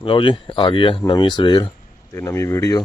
ਲਓ ਜੀ, ਆ ਗਈ ਹੈ ਨਵੀਂ ਸਵੇਰ ਤੇ ਨਵੀਂ ਵੀਡੀਓ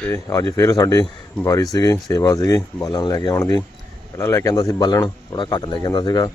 ਤੇ ਅੱਜ ਫਿਰ ਸਾਡੀ ਵਾਰੀ ਸੀਗੀ, ਸੇਵਾ ਸੀਗੀ ਬਾਲਣ ਲੈ ਕੇ ਆਉਣ ਦੀ। ਪਹਿਲਾਂ ਲੈ ਕੇ ਆਂਦਾ ਸੀ ਬਾਲਣ ਥੋੜਾ ਘੱਟ ਲੈ ਕੇ ਆਂਦਾ ਸੀਗਾ।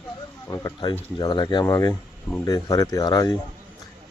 ਹੁਣ ਇਕੱਠਾ ਹੀ ਜ਼ਿਆਦਾ ਲੈ ਕੇ ਆਵਾਂਗੇ। ਮੁੰਡੇ ਸਾਰੇ ਤਿਆਰ ਆ ਜੀ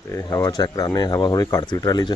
ਤੇ ਹਵਾ ਚੈੱਕ ਕਰਾਣੇ ਹਵਾ ਥੋੜੀ ਘੱਟ ਸੀ ਟਰਾਲੀ 'ਚ।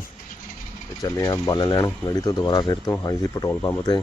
ਤੇ ਚੱਲੇ ਆ ਬਾਲਣ ਲੈਣ ਗੱਡੀ ਤੋਂ ਦੁਬਾਰਾ ਫਿਰ ਤੋਂ ਆਈ ਸੀ ਪੈਟਰੋਲ ਪੰਪ ਤੇ।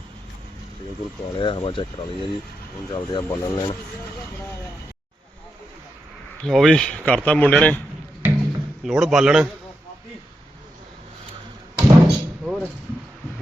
ਬਿਲਕੁਲ ਗੁਰ ਪਾ ਲਿਆ, ਹਵਾ ਚੈੱਕ ਕਰਾ ਲਈ ਹੈ ਜੀ। ਹੁਣ ਚੱਲਦੇ ਆ ਬਾਲਣ ਲੈਣ। ਲਓ ਵੀ, ਕਰਤਾ ਮੁੰਡਿਆਂ ਨੇ। ਲੋੜ ਬਾਲਣ।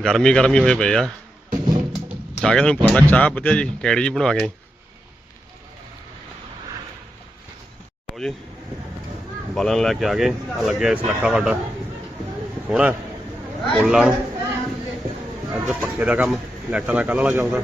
ਗਰਮੀ ਗਰਮੀ ਹੋਏ ਪਏ ਆ। ਚਾਹ ਕੇ ਤੁਹਾਨੂੰ ਪੁਰਾਣਾ ਚਾਹ ਵਧੀਆ ਜੀ ਕੈੜੀ ਜੀ ਬਣਵਾ ਕੇ। ਲਓ ਜੀ ਬਾਲਣ ਲੈ ਕੇ ਆ ਗਏ। ਆ ਲੱਗਿਆ ਇਸ ਲੱਖਾ ਸਾਡਾ। ਸੋਹਣਾ ਕੋਲਾ ਇੱਧਰ ਪੱਖੇ ਦਾ ਕੰਮ ਲਾਈਟਾਂ ਦਾ ਕੱਲ੍ਹ ਵਾਲਾ ਚੱਲਦਾ।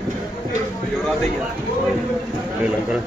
ਇਹ ਲੰਗਰ।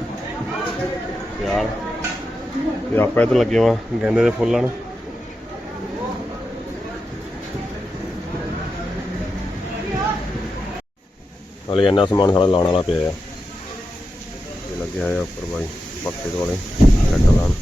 ਯਾਰ ਤੇ ਆਪਾਂ ਇੱਧਰ ਲੱਗੇ ਵਾਂ ਗੈਂਦੇ ਦੇ ਫੁੱਲਾਂ ਨੂੰ ਹਲੇ ਇੰਨਾ ਸਮਾਨ ਸਾਡਾ ਲਾਉਣ ਵਾਲਾ ਪਿਆ ਆ। ਇਹ ਲੱਗਿਆ ਹੋਇਆ ਉੱਪਰ ਬਾਈ ਪੱਕੇ ਦੇ ਵਾਲੇ ਲੱਗਾ ਲਾਣ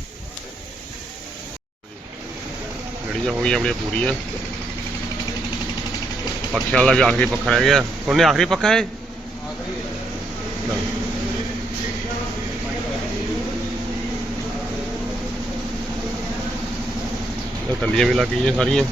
ਜਿਹੜੀਆਂ ਹੋ ਗਈਆਂ ਆਪਣੀਆਂ ਪੂਰੀਆਂ। ਪੱਖੇ ਵਾਲਾ ਵੀ ਆਖਰੀ ਪੱਖਾ ਰਹਿ ਗਿਆ। ਉਹਨੇ ਆਖਰੀ ਪੱਖਾ ਹੈ ਇਹ ਟੱਲੀਆਂ ਵੀ ਲੱਗ ਗਈਆਂ ਸਾਰੀਆਂ।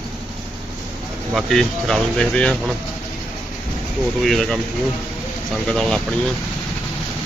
ਬਾਕੀ ਰਾਤ ਨੂੰ ਦੇਖਦੇ ਆ ਹੁਣ। ਧੋ ਧੋ ਦਾ ਕੰਮ ਸ਼ੁਰੂ। ਸੰਗਤ ਨਾਲ ਆਪਣੀ ਆਪਣੀਆਂ।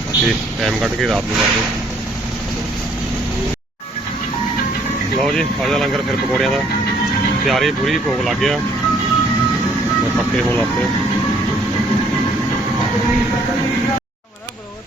ਬਾਕੀ ਟਾਈਮ ਕੱਢ ਕੇ ਰਾਤ ਨੂੰ ਕਰਦੇ ਲਓ ਜੀ ਆਜਾ ਲੰਗਰ ਫਿਰ ਪਕੌੜਿਆਂ ਦਾ। ਤਿਆਰੀ ਪੂਰੀ, ਭੋਗ ਲੱਗ ਗਿਆ। ਪੱਕੇ ਹੋਣ ਲੱਗ ਪਏ।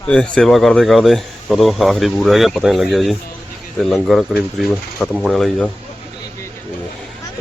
ਤੇ ਸੇਵਾ ਕਰਦੇ ਕਰਦੇ ਕਦੋਂ ਆਖਰੀ ਪੂਰ ਰਹਿ ਗਿਆ, ਪਤਾ ਨਹੀਂ ਲੱਗਿਆ ਜੀ। ਤੇ ਲੰਗਰ ਕਰੀਬ ਕਰੀਬ ਖਤਮ ਹੋਣ ਵਾਲਾ ਹੀ ਆ।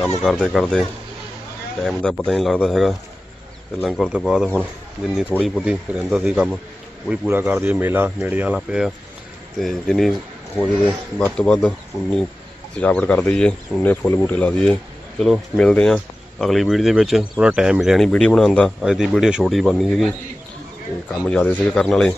ਕੰਮ ਕਰਦੇ ਕਰਦੇ ਟਾਈਮ ਦਾ ਪਤਾ ਨਹੀਂ ਲੱਗਦਾ ਹੈਗਾ। ਤੇ ਲੰਗਰ ਤੋਂ ਬਾਅਦ ਹੁਣ ਜਿੰਨੀ ਥੋੜੀ ਬਹੁਤੀ ਰਹਿੰਦਾ ਸੀ ਕੰਮ, ਉਹ ਵੀ ਪੂਰਾ ਕਰ ਦਈਏ। ਮੇਲਾ ਨੇੜੇ ਆਲਾ ਪਿਆ। ਤੇ ਜਿੰਨੀ ਹੋ ਜਾਵੇ, ਵੱਧ ਤੋਂ ਵੱਧ ਉਨੀ ਸਜਾਵਟ ਕਰ ਦਈਏ, ਉਨੇ ਫੁੱਲ ਬੂਟੇ ਲਾ ਦਈਏ। ਚਲੋ, ਮਿਲਦੇ ਆ ਅਗਲੀ ਵੀਡੀਓ ਦੇ ਵਿੱਚ। ਥੋੜਾ ਟਾਈਮ ਮਿਲਿਆ ਨਹੀਂ ਵੀਡੀਓ ਬਣਾਉਣ ਦਾ। ਅੱਜ ਦੀ ਵੀਡੀਓ ਛੋਟੀ ਬਣਨੀ ਸੀਗੀ। ਤੇ ਕੰਮ ਜ਼ਿਆਦਾ ਸੀਗੇ ਕਰਨ ਵਾਲੇ।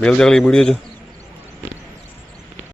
ਮਿਲਦੇ ਅਗਲੀ ਵੀਡੀਓ 'ਚ।